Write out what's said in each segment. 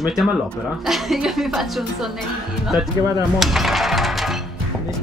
Ci mettiamo all'opera? Io mi faccio un sonnellino. Aspetta che vada a mo...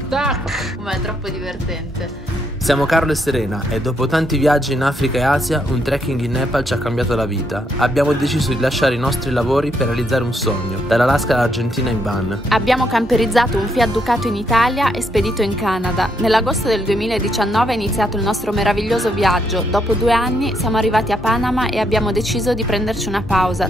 Tac! Ma è troppo divertente. Siamo Carlo e Serena e dopo tanti viaggi in Africa e Asia, un trekking in Nepal ci ha cambiato la vita. Abbiamo deciso di lasciare i nostri lavori per realizzare un sogno, dall'Alaska all'Argentina in van. Abbiamo camperizzato un Fiat Ducato in Italia e spedito in Canada. Nell'agosto del 2019 è iniziato il nostro meraviglioso viaggio. Dopo due anni siamo arrivati a Panama e abbiamo deciso di prenderci una pausa,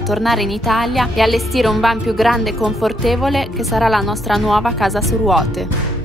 tornare in Italia e allestire un van più grande e confortevole che sarà la nostra nuova casa su ruote.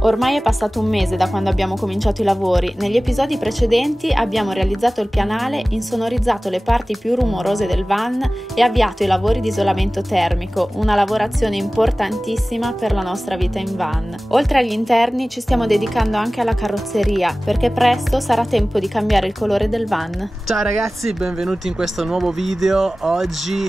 Ormai è passato un mese da quando abbiamo cominciato i lavori. Negli episodi precedenti abbiamo realizzato il pianale, insonorizzato le parti più rumorose del van e avviato i lavori di isolamento termico, una lavorazione importantissima per la nostra vita in van. Oltre agli interni ci stiamo dedicando anche alla carrozzeria, perché presto sarà tempo di cambiare il colore del van. Ciao ragazzi, benvenuti in questo nuovo video. Oggi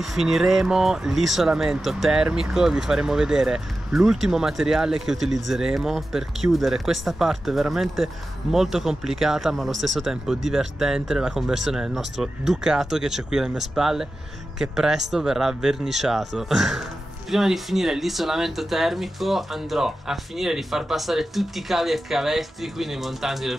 finiremo l'isolamento termico e vi faremo vedere l'ultimo materiale che utilizzeremo per chiudere questa parte veramente molto complicata ma allo stesso tempo divertente della conversione del nostro Ducato che c'è qui alle mie spalle che presto verrà verniciato prima di finire l'isolamento termico andrò a finire di far passare tutti i cavi e cavetti qui nei montanti del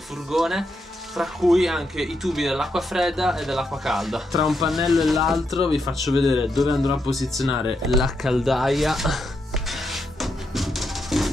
furgone tra cui anche i tubi dell'acqua fredda e dell'acqua calda. Tra un pannello e l'altro vi faccio vedere dove andrò a posizionare la caldaia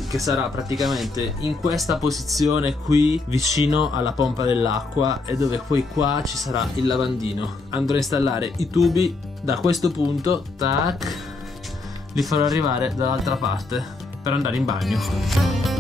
che sarà praticamente in questa posizione qui vicino alla pompa dell'acqua e dove poi qua ci sarà il lavandino. Andrò a installare i tubi. Da questo punto tac li farò arrivare dall'altra parte per andare in bagno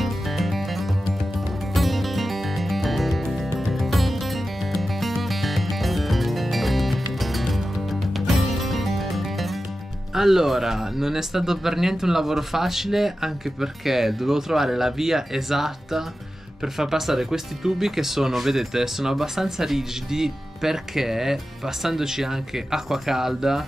Allora, non è stato per niente un lavoro facile, anche perché dovevo trovare la via esatta per far passare questi tubi che sono, vedete, sono abbastanza rigidi perché passandoci anche acqua calda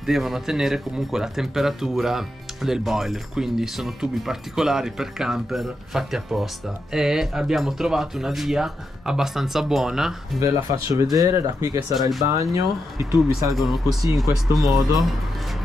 devono tenere comunque la temperatura del boiler. Quindi sono tubi particolari per camper fatti apposta. E abbiamo trovato una via abbastanza buona. Ve la faccio vedere da qui che sarà il bagno. I tubi salgono così in questo modo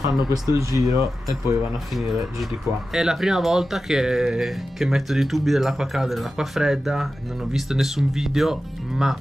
fanno questo giro e poi vanno a finire giù di qua. È la prima volta che, che metto dei tubi dell'acqua calda e dell'acqua fredda, non ho visto nessun video, ma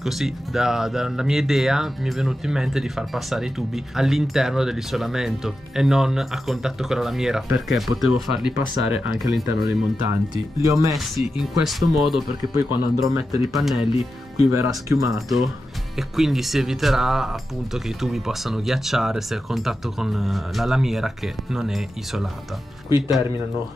così da, dalla mia idea mi è venuto in mente di far passare i tubi all'interno dell'isolamento e non a contatto con la lamiera. Perché potevo farli passare anche all'interno dei montanti. Li ho messi in questo modo perché poi quando andrò a mettere i pannelli qui verrà schiumato e quindi si eviterà appunto che i tubi possano ghiacciare se a contatto con eh, la lamiera che non è isolata. Qui terminano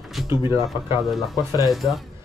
i tubi dell'acqua calda e dell'acqua fredda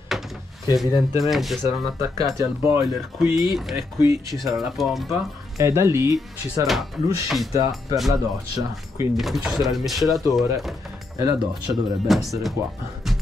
che evidentemente saranno attaccati al boiler qui e qui ci sarà la pompa e da lì ci sarà l'uscita per la doccia quindi qui ci sarà il miscelatore e la doccia dovrebbe essere qua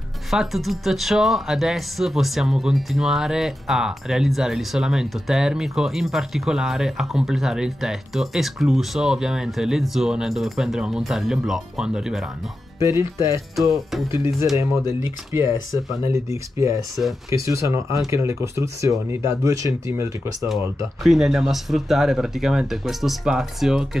Fatto tutto ciò, adesso possiamo continuare a realizzare l'isolamento termico, in particolare a completare il tetto, escluso ovviamente le zone dove poi andremo a montare gli oblò quando arriveranno. Per il tetto utilizzeremo degli XPS, pannelli di XPS che si usano anche nelle costruzioni da 2 cm questa volta. Quindi andiamo a sfruttare praticamente questo spazio che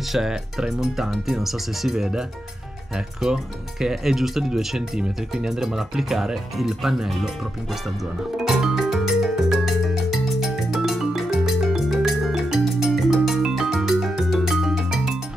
c'è tra i montanti, non so se si vede ecco che è giusto di 2 cm quindi andremo ad applicare il pannello proprio in questa zona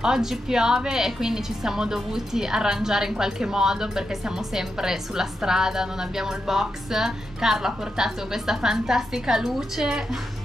Oggi piove e quindi ci siamo dovuti arrangiare in qualche modo perché siamo sempre sulla strada, non abbiamo il box. Carlo ha portato questa fantastica luce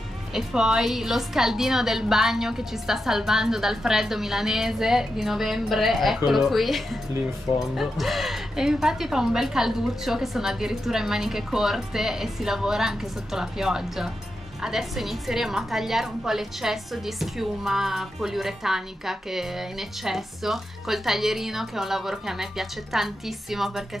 e poi lo scaldino del bagno che ci sta salvando dal freddo milanese di novembre, eccolo, eccolo qui. Lì in fondo. e infatti fa un bel calduccio che sono addirittura in maniche corte e si lavora anche sotto la pioggia. Adesso inizieremo a tagliare un po' l'eccesso di schiuma poliuretanica che è in eccesso col taglierino che è un lavoro che a me piace tantissimo perché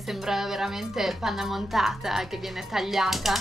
sembra veramente panna montata che viene tagliata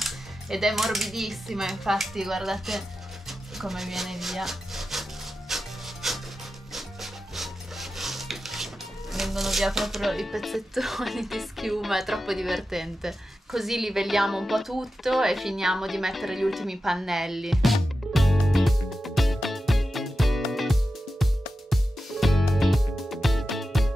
ed è morbidissima infatti guardate come viene via. Vengono via proprio i pezzettoni di schiuma è troppo divertente. Così livelliamo un po' tutto e finiamo di mettere gli ultimi pannelli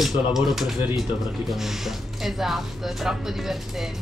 Questo è il tuo lavoro preferito praticamente. Esatto, è troppo divertente.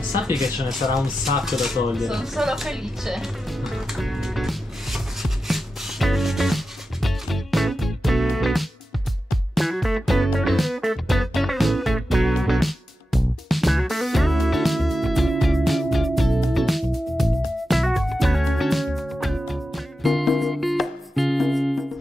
Sappi che ce ne sarà un sacco da togliere. Sono solo felice.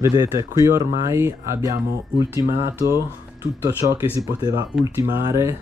Vedete, qui ormai abbiamo ultimato tutto ciò che si poteva ultimare.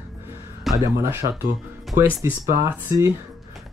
Abbiamo lasciato questi spazi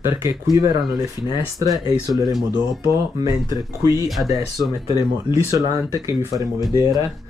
perché qui verranno le finestre e isoleremo dopo, mentre qui adesso metteremo l'isolante che vi faremo vedere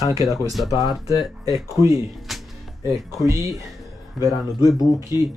anche da questa parte e qui e qui verranno due buchi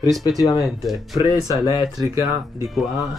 rispettivamente presa elettrica di qua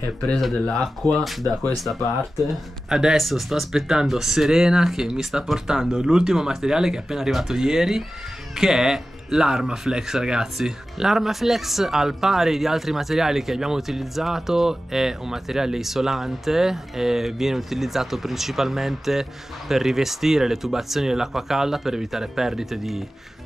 e presa dell'acqua da questa parte. Adesso sto aspettando Serena che mi sta portando l'ultimo materiale che è appena arrivato ieri che è L'Armaflex ragazzi L'Armaflex al pari di altri materiali che abbiamo utilizzato è un materiale isolante e viene utilizzato principalmente per rivestire le tubazioni dell'acqua calda per evitare perdite di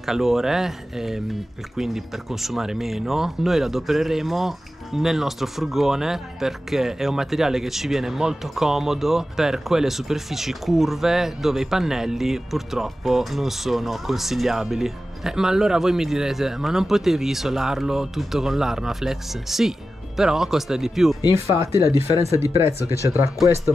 calore ehm, e quindi per consumare meno noi lo adopereremo nel nostro furgone perché è un materiale che ci viene molto comodo per quelle superfici curve dove i pannelli purtroppo non sono consigliabili eh, ma allora voi mi direte, ma non potevi isolarlo tutto con l'Armaflex? Sì, però costa di più. Infatti la differenza di prezzo che c'è tra questo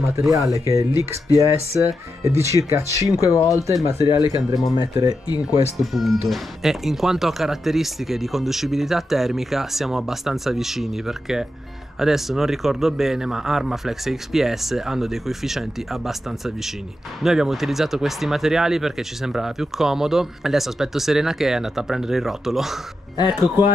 materiale che è l'XPS è di circa 5 volte il materiale che andremo a mettere in questo punto. E in quanto a caratteristiche di conducibilità termica siamo abbastanza vicini perché Adesso non ricordo bene, ma Armaflex e XPS hanno dei coefficienti abbastanza vicini. Noi abbiamo utilizzato questi materiali perché ci sembrava più comodo. Adesso aspetto Serena che è andata a prendere il rotolo. Ecco qua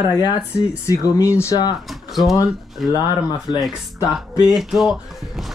ragazzi, si comincia con l'Armaflex tappeto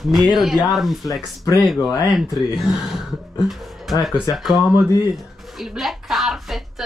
nero di Armflex. Prego, entri. ecco, si accomodi. Il black carpet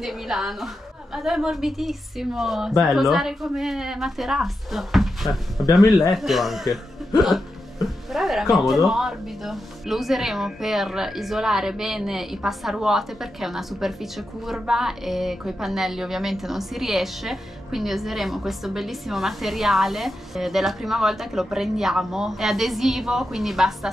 di Milano. Ma è morbidissimo. Bello. Si può usare come materasso. Eh, abbiamo il letto anche. Però è veramente Comodo. morbido. Lo useremo per isolare bene i passaruote perché è una superficie curva e coi pannelli ovviamente non si riesce. Quindi useremo questo bellissimo materiale ed è la prima volta che lo prendiamo. È adesivo, quindi basta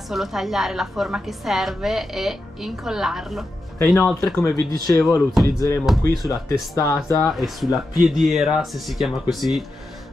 solo tagliare la forma che serve e incollarlo. E inoltre, come vi dicevo, lo utilizzeremo qui sulla testata e sulla piediera, se si chiama così,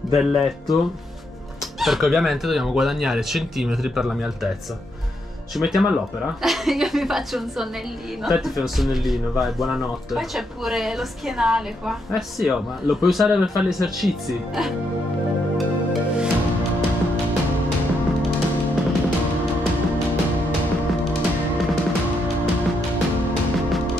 del letto. Perché ovviamente dobbiamo guadagnare centimetri per la mia altezza. Ci mettiamo all'opera? Io mi faccio un sonnellino. Te ti fai un sonnellino, vai, buonanotte. Poi c'è pure lo schienale qua. Eh sì, oh, ma lo puoi usare per fare gli esercizi.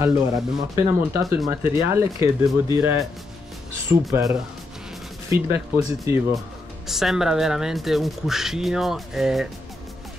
Allora, abbiamo appena montato il materiale che devo dire super. Feedback positivo. Sembra veramente un cuscino e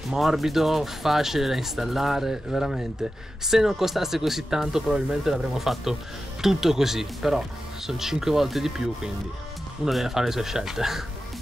morbido, facile da installare, veramente. Se non costasse così tanto probabilmente l'avremmo fatto tutto così, però sono 5 volte di più, quindi uno deve fare le sue scelte.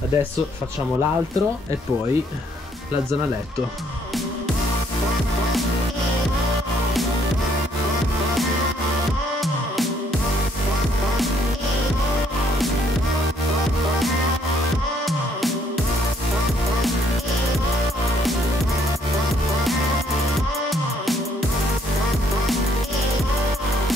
Adesso facciamo l'altro e poi la zona letto.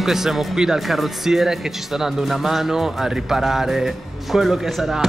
Comunque siamo qui dal carrozziere che ci sta dando una mano a riparare quello che sarà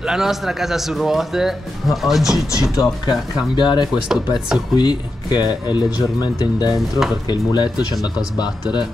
la nostra casa su ruote. Oggi ci tocca cambiare questo pezzo qui che è leggermente in perché il muletto ci è andato a sbattere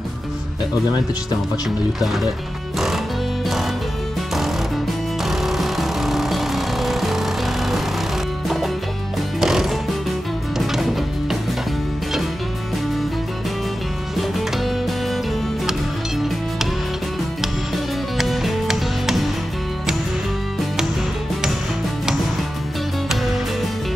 e ovviamente ci stiamo facendo aiutare.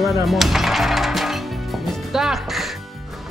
Che vada mo... Tac!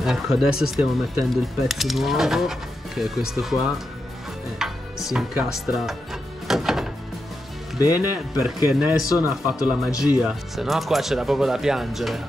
Ecco, adesso stiamo mettendo il pezzo nuovo, che è questo qua. E si incastra bene perché Nelson ha fatto la magia. Se no qua c'era proprio da piangere.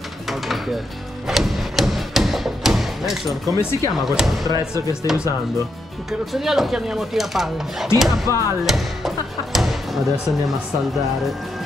Che... Nelson, come si chiama questo attrezzo che stai usando? In carrozzeria lo chiamiamo tirapalle. Tirapalle! Adesso andiamo a saldare.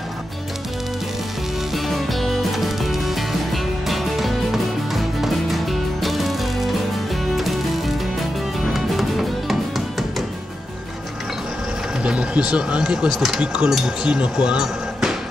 Abbiamo chiuso anche questo piccolo buchino qua.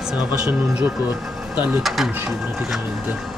Stiamo facendo un gioco taglio e cusci praticamente.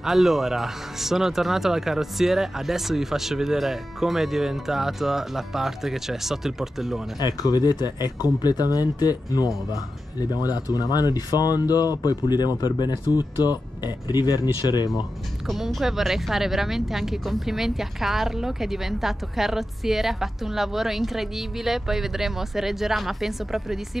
Allora, sono tornato dal carrozziere, adesso vi faccio vedere come è diventata la parte che c'è sotto il portellone. Ecco, vedete, è completamente nuova. Le abbiamo dato una mano di fondo, poi puliremo per bene tutto e riverniceremo. Comunque vorrei fare veramente anche i complimenti a Carlo che è diventato carrozziere, ha fatto un lavoro incredibile, poi vedremo se reggerà, ma penso proprio di sì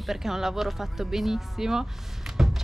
perché è un lavoro fatto benissimo.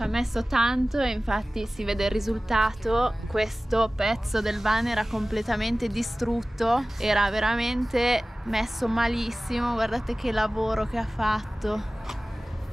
Ci ha messo tanto e infatti si vede il risultato. Questo pezzo del van era completamente distrutto, era veramente messo malissimo. Guardate che lavoro che ha fatto.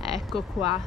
Ecco qua.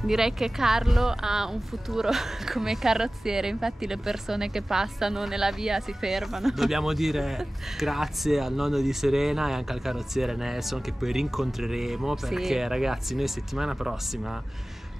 Direi che Carlo ha un futuro come carrozziere, infatti le persone che passano nella via si fermano. Dobbiamo dire grazie al nonno di Serena e anche al carrozziere Nelson che poi rincontreremo perché Sì. ragazzi noi settimana prossima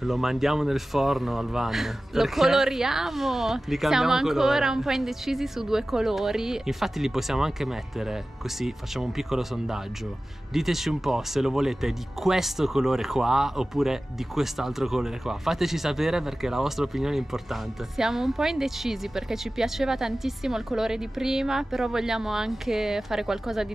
lo mandiamo nel forno al van. Lo coloriamo! Li Siamo ancora colore. un po' indecisi su due colori. Infatti li possiamo anche mettere così facciamo un piccolo sondaggio. Diteci un po' se lo volete di questo colore qua oppure di quest'altro colore qua. Fateci sapere perché la vostra opinione è importante. Siamo un po' indecisi perché ci piaceva tantissimo il colore di prima, però vogliamo anche fare qualcosa di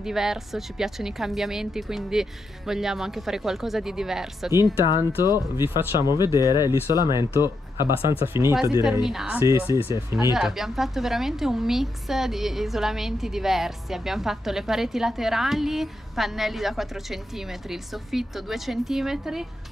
diverso, ci piacciono i cambiamenti, quindi vogliamo anche fare qualcosa di diverso. Intanto vi facciamo vedere l'isolamento abbastanza finito Quasi direi. terminato. Sì, sì, sì, è finito. Allora, abbiamo fatto veramente un mix di isolamenti diversi. Abbiamo fatto le pareti laterali, pannelli da 4 cm, il soffitto 2 cm,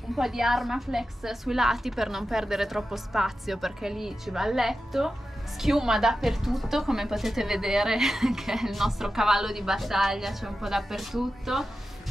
un po' di Armaflex sui lati per non perdere troppo spazio perché lì ci va il letto. Schiuma dappertutto, come potete vedere, che è il nostro cavallo di battaglia, c'è un po' dappertutto.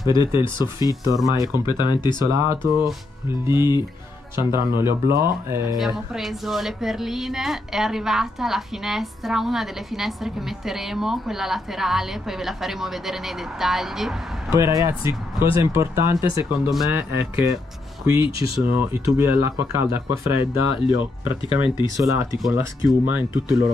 Vedete il soffitto ormai è completamente isolato, lì ci andranno le oblò e Abbiamo preso le perline, è arrivata la finestra, una delle finestre che metteremo, quella laterale, poi ve la faremo vedere nei dettagli. poi ragazzi cosa importante secondo me è che qui ci sono i tubi dell'acqua calda e acqua fredda, li ho praticamente isolati con la schiuma in tutto il loro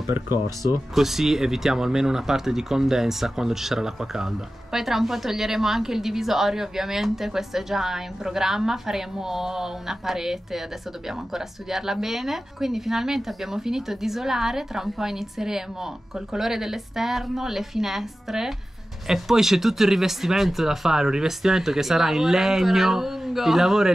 percorso, così evitiamo almeno una parte di condensa quando ci sarà l'acqua calda. Poi tra un po' toglieremo anche il divisorio, ovviamente, questo è già in programma, faremo una parete, adesso dobbiamo ancora studiarla bene. Quindi finalmente abbiamo finito di isolare, tra un po' inizieremo col colore dell'esterno, le finestre. E poi c'è tutto il rivestimento da fare, un rivestimento che Il sarà in legno. Il lavoro è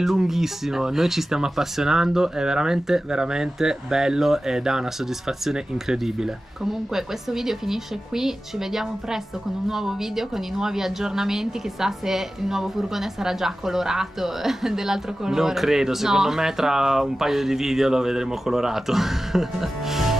lunghissimo, noi ci stiamo appassionando, è veramente, veramente bello e dà una soddisfazione incredibile. Comunque questo video finisce qui, ci vediamo presto con un nuovo video, con i nuovi aggiornamenti, chissà se il nuovo furgone sarà già colorato dell'altro colore. Non credo, secondo No. me tra un paio di video lo vedremo colorato.